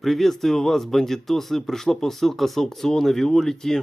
Приветствую вас, бандитосы. Пришла посылка с аукциона Виоліті.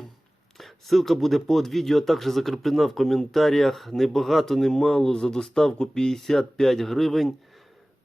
Ссылка буде под відео, а також закріплена в коментарях. Не багато, не мало. За доставку 55 гривень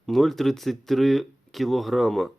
0,33 кілограма.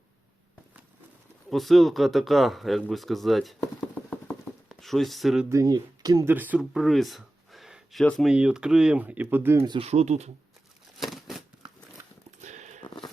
Посилка така, як би сказати, щось всередині. Кіндер-сюрприз. Зараз ми її відкриємо і подивимося, що тут.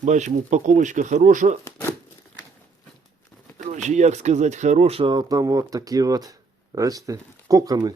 Бачимо, упаковочка хороша. Короче, як сказати, хороша, а там от такі от, бачите, кокони.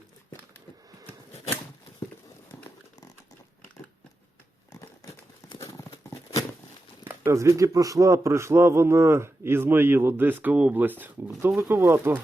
А звідки пройшла? Прийшла вона Ізмаїл, Одеська область. Далековато.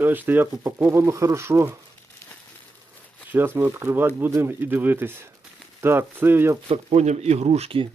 Бачите, як упаковано хорошо. Зараз ми відкривати будемо і дивитись. Так, це я так поняв ігрушки.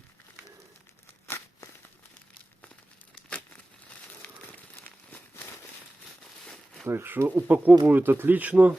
Так що упаковують отлично.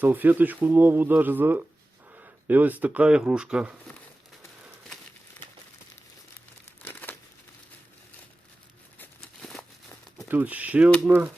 Салфеточку нову даже за. І ось така ігрушка. Тут ще одна.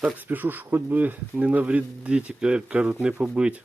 Так спішу, що хоч би не навредити, як кажуть, не побить.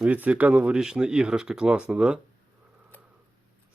Дивіться, яка новорічна іграшка класна, да?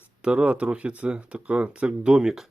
Стара трохи це така, це як домик.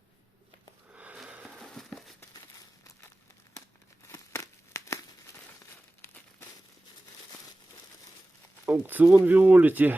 Аукцион Виолити.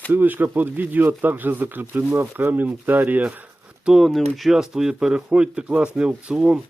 Ссылочка под видео также закреплена в комментариях. Хто не участвує, переходьте. Класний аукціон.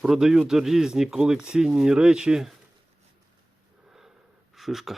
Продають різні колекційні речі. Шишка.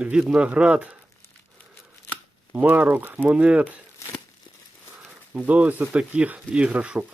Від марок, монет до таких іграшок.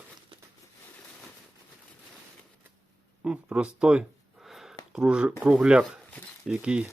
М, Простой кругляк, який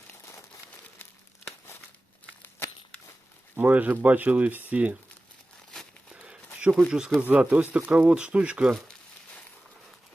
майже бачили всі. Що хочу сказати, ось така от штучка.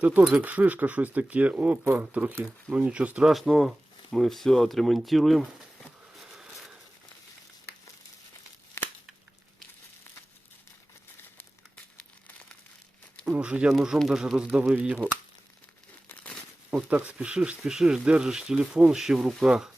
Це теж як шишка, щось таке. Опа, трохи. Ну нічого страшного. Ми все отремонтуємо. Може я ножом даже роздавив його. От так спішиш, спішиш, держиш телефон ще в руках.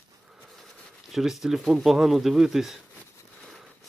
Через телефон погано дивитись.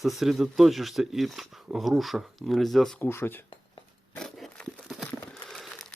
Сосредоточишься і груша. Нельзя скушать.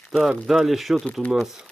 Так, далі що тут у нас?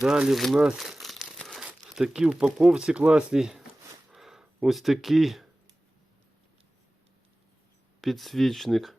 Далі в нас в такій упаковці класній ось такий підсвічник.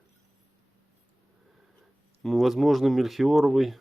Ну, возможно, мельхиоровый,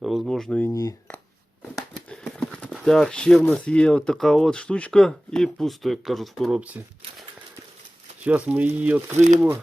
а возможно і ні. Так, ще в нас є от така от штучка і пусто, як кажуть в коробці. Зараз ми її відкриємо.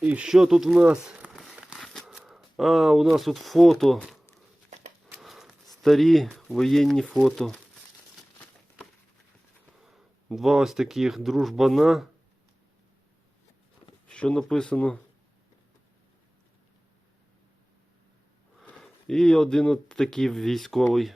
І що тут у нас? А, у нас тут фото. Старі воєнні фото. Два ось таких дружбана. Що написано? І один от такий військовий.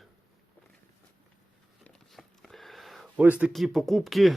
Ось такі покупки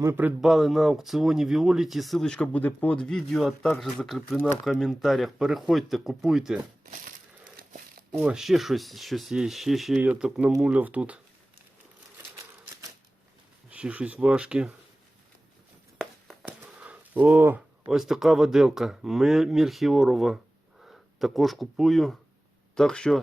ми придбали на аукціоні Віоліті. Силочка буде під відео, а також закріплена в коментарях. Переходьте, купуйте. О, ще щось, щось є, ще ще я так намуляв тут. Ще щось важке. О, ось така воделка. Ме- Мельхіорова. Також купую. Так що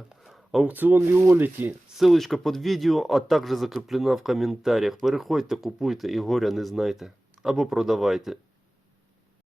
аукціон Віоліті. Ссылочка під відео, а також закріплена в коментарях. Переходьте, купуйте і горя не знайте. Або продавайте.